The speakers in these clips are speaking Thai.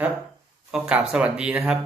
ครับก็กราบสวัสดีนะครับ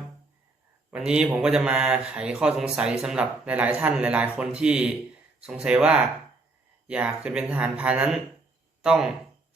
วันนี้ผมก็จะมาไขข้อสงสัยสำหรับหลาย ๆ ท่านหลาย ๆ คนที่สงสัยว่า อยากจะเป็นทหารพานั้นต้อง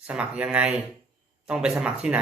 สมัครยังไง ต้องไปสมัครที่ไหน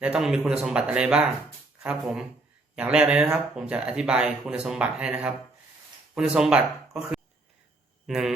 และต้องมีคุณสมบัติอะไรบ้างครับผมอย่างแรกเลยนะครับ ผมจะอธิบายคุณสมบัติให้นะครับ คุณสมบัติก็คือหนึ่ง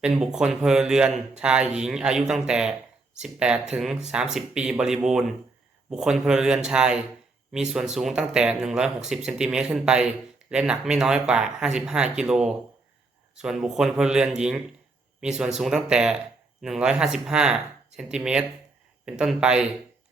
เป็นบุคคลเพลเรือนชายหญิงอายุตั้งแต่ 18 ถึง 30 ปีบริบูรณ์ บุคคลพลเรือนชาย มีส่วนสูงตั้งแต่ 160เซนติเมตรขึ้นไป และหนักไม่น้อยกว่า 55 กิโล ส่วนบุคคลพลเรือนหญิง มีส่วนสูงตั้งแต่ 155เซนติเมตรเป็นต้นไป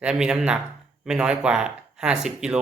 และมีน้ำหนักไม่น้อยกว่า 50 กิโล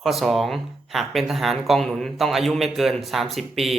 ข้อ 2 หากเป็นทหารกองหนุนต้องอายุไม่เกิน 30 ปี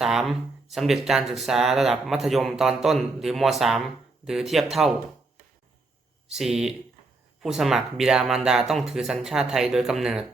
3. สำเร็จการศึกษาระดับมัธยมตอนต้นหรือม .3 หรือเทียบเท่า 4. ผู้สมัครบิดามารดาต้องถือสัญชาติไทยโดยกำเนิด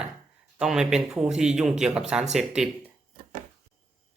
5. ต้องไม่เป็นผู้ที่ยุ่งเกี่ยวกับสารเสพติด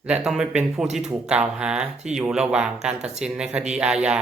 และต้องไม่เป็นผู้ที่ถูกกล่าวหาที่อยู่ระหว่างการตัดสินในคดีอาญา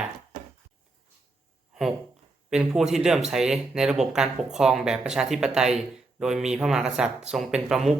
6. เป็นผู้ที่เลื่อมใสในระบบการปกครองแบบประชาธิปไตย โดยมีพระมหากษัตริย์ทรงเป็นประมุข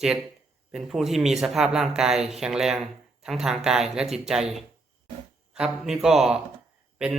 7. เป็นผู้ที่มีสภาพร่างกายแข็งแรงทั้งทางกายและจิตใจ ครับนี่ก็ เป็น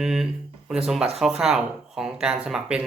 คุณสมบัติคร่าวๆของการสมัครเป็น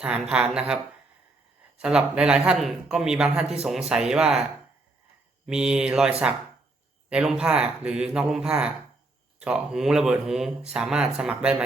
ทหารพรานนะครับสำหรับหลาย ๆ ท่านก็มีบางท่านที่สงสัยว่ามีรอยสักในร่มผ้าหรือนอกร่มผ้า เจาะหูระเบิดหูสามารถสมัครได้ไหม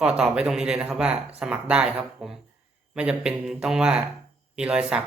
ก็ตอบไว้ตรงนี้เลยนะครับว่าสมัครได้ครับผมไม่จำเป็นต้องว่ามีรอยสัก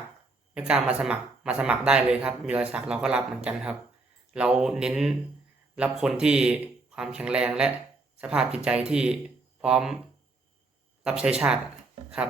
ไม่กล้ามาสมัครมาสมัครได้เลยครับ มีรอยสักเราก็รับเหมือนกันครับ เราเน้นรับคนที่ความแข็งแรงและ สภาพจิตใจที่พร้อมรับใช้ชาติครับ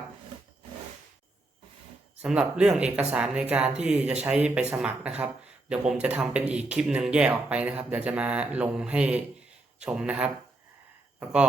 สำหรับเรื่องเอกสารในการที่จะใช้ไปสมัครนะครับ เดี๋ยวผมจะทำเป็นอีกคลิปหนึ่งแยกออกไปนะครับ เดี๋ยวจะมาลงให้ชมนะครับ แล้วก็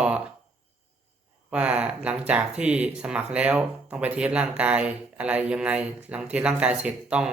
ว่าหลังจากที่สมัครแล้วต้องไปเทสร่างกายอะไรยังไง หลังเทสร่างกายเสร็จต้อง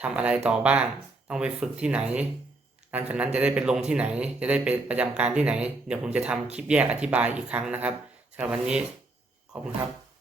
ทำอะไรต่อบ้าง ต้องไปฝึกที่ไหน หลังจากนั้นจะได้ไปลงที่ไหน จะได้ไปประจำการที่ไหน เดี๋ยวผมจะทำคลิปแยกอธิบายอีกครั้งนะครับสำหรับวันนี้ขอบคุณครับ